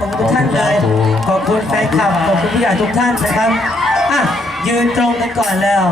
ขอบคุณทุกท่านเลย ขอบคุณแฟนคลับ ขอบคุณผู้ใหญ่ทุกท่านนะครับอะยืนตรงกันก่อนแล้ว